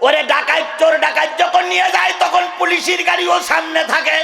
ওরে ডাকাত, চোর ডাকাত যখন নিয়ে যায়, তখন পুলিশের গাড়িও সামনে থাকে।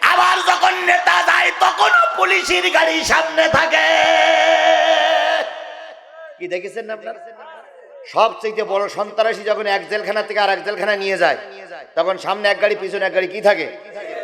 আবার যখন নেতা যায়, তখনও পুলিশের গাড়ি সামনে থাকে। কি দেখেছেন না আপনারা? সবচেয়ে বড় সন্ত্রাসী যখন এক জেলখানা থেকে আর এক জেলখানা নিয়ে যায়, তখন সামনে এক গাড়ি, পিছনে এক গাড়ি কি থাকে?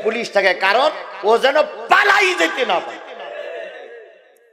পুলিশ থাকে। কারণ ও যেন পালাই যেতে না পারে।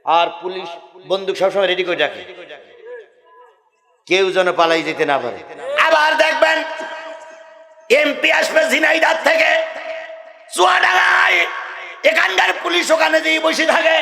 আর পুলিশ বন্দুক সবসময় রেডি করে রাখে। কেউ যেন পালাই যেতে না পারে। এমপি আসবে ঝিনাইদার থেকে। চুয়াডাঙ্গায় এখানকার পুলিশ ওখানে দিয়ে বসে থাকে।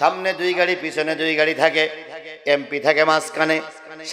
সামনে দুই গাড়ি, পিছনে দুই গাড়ি থাকে। এমপি থাকে মাঝখানে।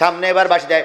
সামনে এবার বাসি দেয়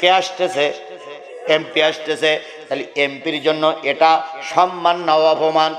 কে আসতেছে? এমপি আসতেছে। তাহলে এমপির জন্য এটা সম্মান না অপমান।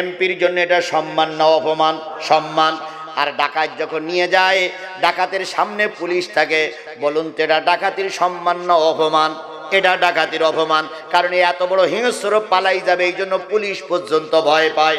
এমপির জন্য এটা সম্মান না অপমান। সম্মান আর ডাকাত যখন নিয়ে যায়, ডাকাতের সামনে পুলিশ থাকে। বলুন তো এটা ডাকাতির সম্মান না অপমান? এটা ডাকাতির অপমান। কারণ এত বড় হিংস্র পালাই যাবে, এই জন্য পুলিশ পর্যন্ত ভয় পায়।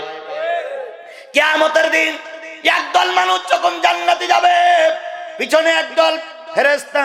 কেয়ামতের দিন একদল মানুষ যখন জান্নাতে যাবে, পিছনে একদল ফেরেস্তা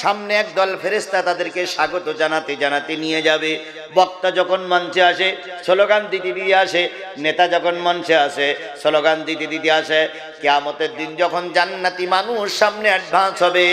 সামনে এক দল ফেরেস্তা তাদেরকে স্বাগত জানাতে জানাতে নিয়ে যাবে। বক্তা যখন মঞ্চে আসে, স্লোগান দিতে দিতে আসে, নেতা যখন মঞ্চে আসে, স্লোগান দিতে দিতে আসে, কেয়ামতের দিন যখন জান্নাতি মানুষ সামনে অ্যাডভান্স হবে,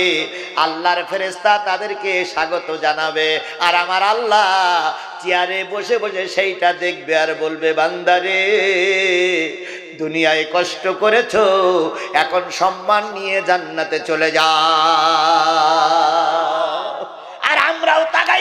আল্লাহর ফেরেস্তা তাদেরকে স্বাগত জানাবে। আর আমার আল্লাহ চেয়ারে বসে বসে সেইটা দেখবে আর বলবে, বান্দারে, দুনিয়ায় কষ্ট করেছ, এখন সম্মান নিয়ে জান্নাতে চলে যা।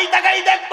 তাকাই তাকাই দেখব।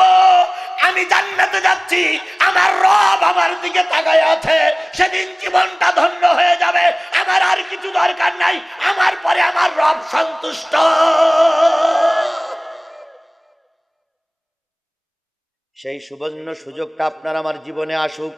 আমি জান্নাতে যাচ্ছি, আমার রব আমার দিকে তাকাই আছে। সেদিন জীবনটা ধন্য হয়ে যাবে, আমার আর কিছু দরকার নাই, আমার পরে আমার রব সন্তুষ্ট। সেই সুবর্ণ সুযোগটা আপনার আমার জীবনে আসুক।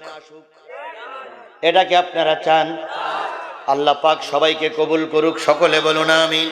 এটাকে আপনারা চান? আল্লাহ পাক সবাইকে কবুল করুক, সকলে বলুন আমি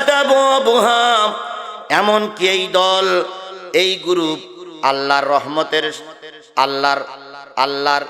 ওয়াফতিহাত আবওয়াবুহা এমন কি এই দল, এই গ্রুপ আল্লাহর রহমতের, আল্লাহর আল্লাহর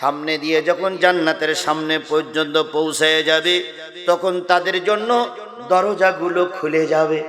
সামনে দিয়ে যখন জান্নাতের সামনে পর্যন্ত পৌঁছে যাবে, তখন তাদের জন্য দরজাগুলো খুলে যাবে।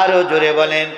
আরও জোরে বলেন,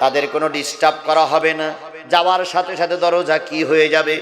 তাদের কোনো ডিস্টার্ব করা হবে না। যাওয়ার সাথে সাথে দরজা কি হয়ে যাবে?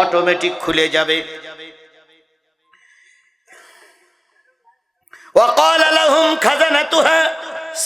অটোমেটিক খুলে যাবে।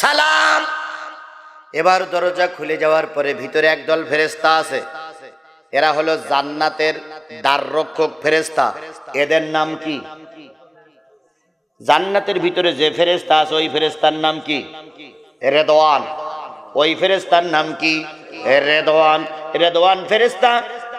সালাম। এবার দরজা খুলে যাওয়ার পরে ভিতরে একদল ফেরেস্তা আছে। এরা হলো জান্নাতের দ্বাররক্ষক ফেরেস্তা এদের নাম কি? জান্নাতের ভিতরে যে ফেরেস্তা আছে, ওই ফেরেস্তার নাম কি? রেদওয়ান। ওই ফেরেস্তার নাম কি? রেদওয়ান। রেদওয়ান ফেরেস্তা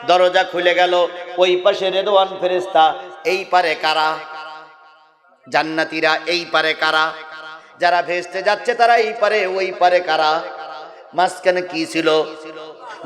দরজা খুলে গেল। ওই পাশে রেদওয়ান ফেরেস্তা এই পারে কারা? জান্নাতীরা এই পারে কারা? যারা ভেস্তে যাচ্ছে তারা এই পারে, ওই পারে কারা? মাঝখানে কি ছিল?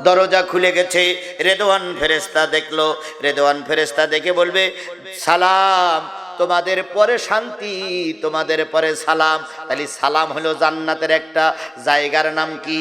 দরজা খুলে গেছে রেদওয়ান ফেরেস্তা দেখল। রেদওয়ান ফেরেস্তা দেখে বলবে, সালাম, তোমাদের পরে শান্তি, তোমাদের পরে সালাম। তাহলে সালাম হলো জান্নাতের একটা জায়গার নাম কি?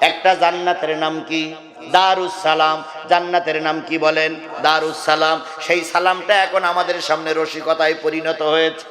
একটা জান্নাতের নাম কি? দারুস সালাম জান্নাতের নাম কি বলেন? দারুস সালাম সেই সালামটা এখন আমাদের সামনে রসিকতায় পরিণত হয়েছে।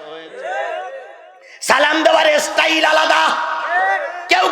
সালাম দেওয়ার স্টাইল আলাদা। কেউ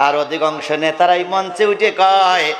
আর অধিকাংশ নেতারাই মঞ্চে উঠে কয়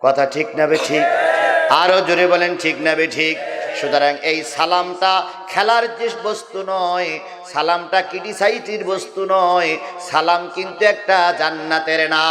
কথা ঠিক না বে ঠিক? আরও জোরে বলেন, ঠিক না ঠিক? সুতরাং এই সালামটা খেলার যে বস্তু নয়, সালামটা ক্রিটিসাইটির বস্তু নয়, সালাম কিন্তু একটা জান্নাতের নাম।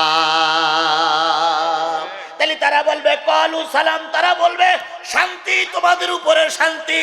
তাহলে তারা বলবে, কলু সালাম, তারা বলবে, শান্তি তোমাদের উপরে শান্তি।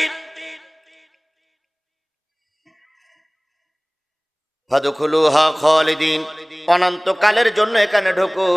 ফাদুখুলুহা খালিদিন। অনন্তকালের জন্য এখানে ঢোকো।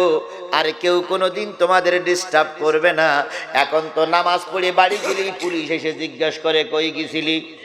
আর কেউ কোনোদিন তোমাদের ডিস্টার্ব করবে না। এখন তো নামাজ পড়ে বাড়ি গেলি পুলিশ এসে জিজ্ঞাসা করে, কই গেছিলি?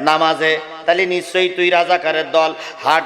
নামাজে। তাহলে নিশ্চয়ই তুই রাজাকারের দল। হাট।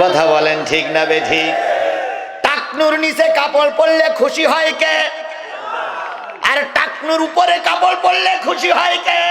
কথা বলেন ঠিক না বে ঠিক টাকনুর নিচে কাপড় পরলে খুশি হয় কে? আর টাকনুর উপরে কাপড় পরলে খুশি হয় কে?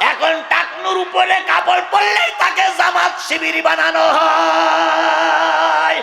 এখন টাকনুর উপরে কাপড় পরলেই তাকে জামাত শিবির বানানো হয়।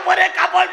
উপরে কাপড়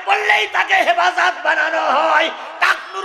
তাকে হেফাজত বানানো হয়।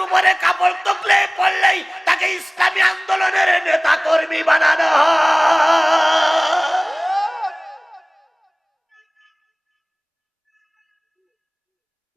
উপরে কাপড় তকলে পরলেই তাকে ইসলামী আন্দোলনের নেতা কর্মী বানানো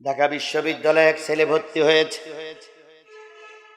ঢাকা বিশ্ববিদ্যালয়ে এক ছেলে ভর্তি হয়েছে।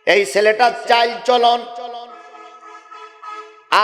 এই ছেলেটার চাল চলন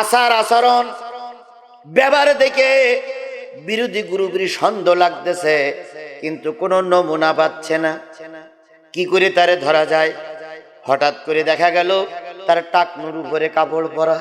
আচার আচরণ, ব্যবহার দেখে বিরোধী গ্রুপের সন্দেহ লাগতেছে, কিন্তু কোনো নমুনা পাচ্ছে না। কি করে তারে ধরা যায়? হঠাৎ করে দেখা গেল তার টাকনুর উপরে কাপড় পরা।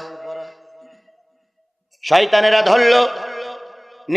শয়তানেরা ধরলো,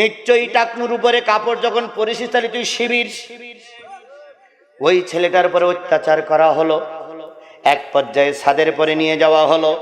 নিশ্চয়ই টাকনুর উপরে কাপড় যখন পরিচিত শিবির। ওই ছেলেটার উপরে অত্যাচার করা হলো। এক পর্যায়ে ছাদের পরে নিয়ে যাওয়া হলো।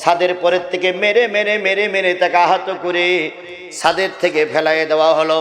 ছাদের পরের থেকে মেরে মেরে মেরে মেরে তাকে আহত করে ছাদের থেকে ফেলাইয়ে দেওয়া হলো।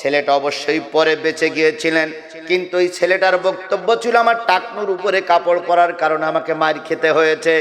ছেলেটা অবশ্যই পরে বেঁচে গিয়েছিলেন, কিন্তু ওই ছেলেটার বক্তব্য ছিল আমার টাকনুর উপরে কাপড় পরার কারণে আমাকে মার খেতে হয়েছে।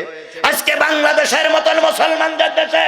আজকে বাংলাদেশের মতন মুসলমানদের দেশে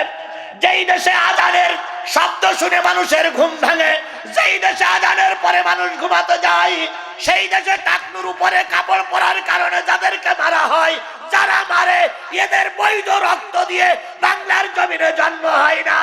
যেই দেশে আজানের শব্দ শুনে মানুষের ঘুম ভাঙে, যেই দেশে আজানের পরে মানুষ ঘুমাতে যায়, সেই দেশে টাকনুর উপরে কাপড় পরার কারণে যাদেরকে মারা হয়, যারা মারে, এদের বৈধ রক্ত দিয়ে বাংলার জমিনে জন্ম হয় না।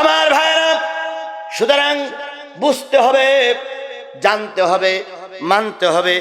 আমার সুতরাং বুঝতে হবে, জানতে হবে, মানতে হবে,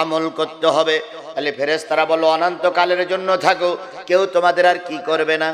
আমল করতে হবে। তাহলে ফেরেস তারা বলো অনন্তকালের জন্য থাকো, কেউ তোমাদের আর কি করবে না?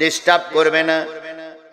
ডিস্টার্ব করবে না?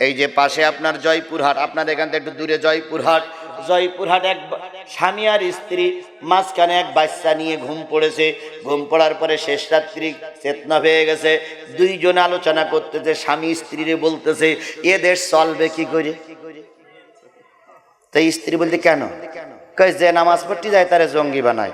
এই যে পাশে আপনার জয়পুরহাট আপনার এখান থেকে একটু দূরে জয়পুরহাট। জয়পুরহাট এক স্বামী আর স্ত্রী, মাঝখানে এক বাচ্চা নিয়ে ঘুম পড়েছে। ঘুম পড়ার পরে শেষ রাত্রি চেতনা হয়ে গেছে। দুইজন আলোচনা করতেছে, স্বামী স্ত্রীরে বলতেছে, এ দেশ চলবে কি করে? তাই স্ত্রী বলতে কেন? কয় যে নামাজ পড়তে যায় তারে জঙ্গি বানায়।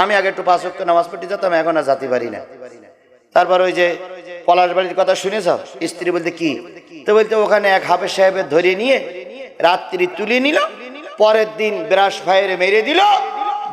আমি আগে একটু পাঁচ নামাজ পড়তে যেতাম, এখন আর জাতি পারি না। তারপর ওই যে পলাশ বাড়ির কথা শুনেছ? স্ত্রী বলতে কি? তো বলতে ওখানে এক হাফেজ সাহেবের ধরে নিয়ে রাত্রি তুলে নিল, পরের দিন ব্রাশ ফায়ারে মেরে দিল,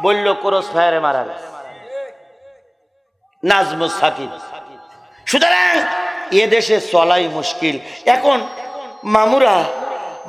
বলল, ক্রস ফায়ারে মারা গেছে। নাজমুস সাকিব। সুতরাং এ দেশে চলাই মুশকিল। এখন মামুরা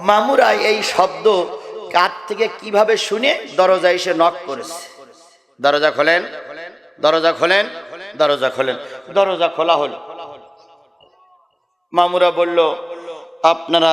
মামুরা এই শব্দ কার থেকে কীভাবে শুনে দরজা এসে নক করেছে? দরজা খোলেন দরজা খোলেন দরজা খোলেন, দরজা খোলা হল। মামুরা বলল, আপনারা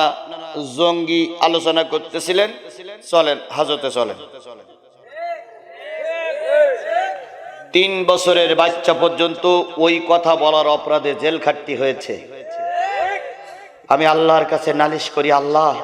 জঙ্গি আলোচনা করতেছিলেন, চলেন, হাজতে চলেন। তিন বছরের বাচ্চা পর্যন্ত ওই কথা বলার অপরাধে জেল খাটতি হয়েছে। আমি আল্লাহর কাছে নালিশ করি, আল্লাহ,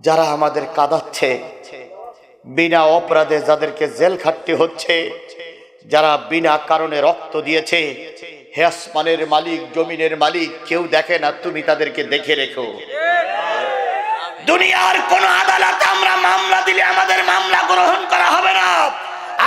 যারা আমাদের কাঁদাচ্ছে, বিনা অপরাধে যাদেরকে জেল খাটতে হচ্ছে, যারা বিনা কারণে রক্ত দিয়েছে, হে আসমানের মালিক, জমিনের মালিক, কেউ দেখে না, তুমি তাদেরকে দেখে রেখো। দুনিয়ার কোন আদালতে আমরা মামলা দিলে আমাদের মামলা গ্রহণ করা হবে না।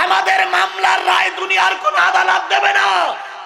আমাদের মামলার রায় দুনিয়ার কোন আদালত দেবে না।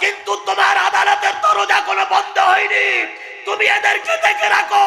কিন্তু তোমার আদালতের দরজা কোনো বন্ধ হয়নি। তুমি এদেরকে দেখে রাখো,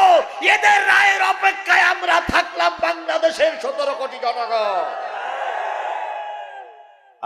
এদের রায়ের অপেক্ষায় আমরা থাকলাম বাংলাদেশের সতেরো কোটি জনগণ।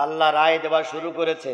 আল্লাহ রায় দেওয়া শুরু করেছে।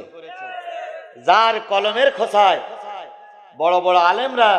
যার কলমের খোসায় বড় বড় আলেমরা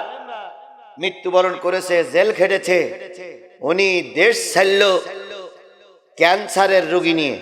মৃত্যুবরণ করেছে, জেল খেটেছে, উনি দেশ ছাড়ল, ক্যান্সারের রোগী নিয়ে।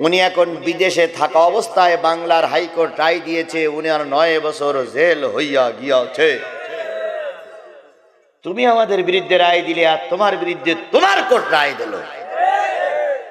উনি এখন বিদেশে থাকা অবস্থায় বাংলার হাইকোর্ট রায় দিয়েছে, উনি আর নয় বছর জেল হইয়া গিয়াছে। তুমি আমাদের বিরুদ্ধে রায় দিলে আর তোমার বিরুদ্ধে তোমার কোর্ট রায় দিল।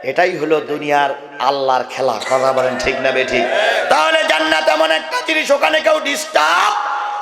এটাই হলো দুনিয়ার আল্লাহর খেলা, কথা বলেন ঠিক না বেঠিক তাহলে জান্নাত এমন একটা জিনিস, ওখানে কেউ ডিস্টার্ব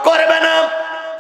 করবে না।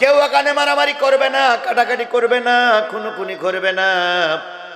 কেউ ওখানে মারামারি করবে না, কাটাকাটি করবে না, খুনোখুনি করবে না।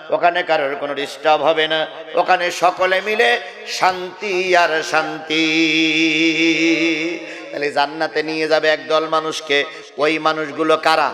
ওখানে কারোর কোনো ডিস্টার্ব হবে না। ওখানে সকলে মিলে শান্তি আর শান্তি। তাহলে জান্নাতে নিয়ে যাবে একদল মানুষকে। ওই মানুষগুলো কারা?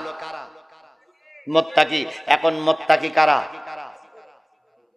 মোত্তাকি। এখন মোত্তাকি কারা?